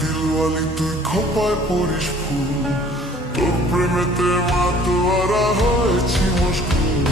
দিলওয়ালি তুই খোপায় পড়িস ফুল। তোর প্রেমেতে মাতোয়ারা হয়েছি মুশকুল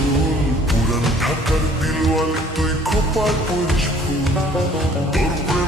পুরান ঢাকার দিলওয়ালি তুই খোপায় পড়িস ফুল। তোর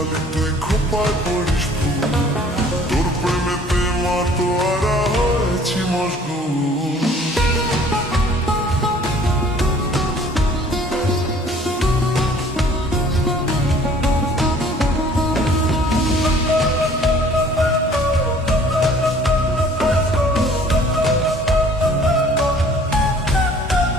দিলওয়ালি তুই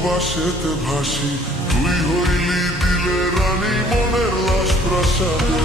সুবাসেতে ভাসি। তুই হইলি দিলে রানী, মনের লাশ প্রাসাদে।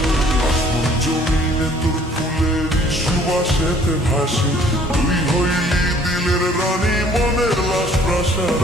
আসমান জমিনে তোর ফুলের সুবাসেতে ভাসি। তুই হইলি দিলের রানী, মনের লাশ প্রাসাদে।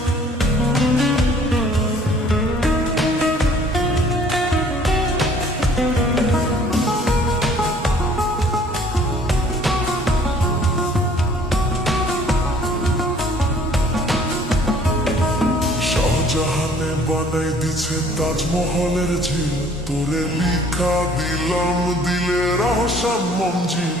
শাহজাহানে বানাই দিছে তাজমহলের ঝিল। তোরে লিখা দিলাম দিলে রহস্য মঞ্জিল।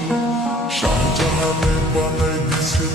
শাহজাহানে বানাই দিছে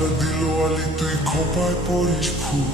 ঢাকার দিলওয়ালি তুই খোপায় পড়িস ফুল।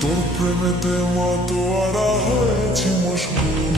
তোর প্রেমেতে মাতোয়ারা হয়েছি মুশকুল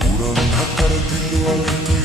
পুরান ঢাকার দিলওয়ালি তুই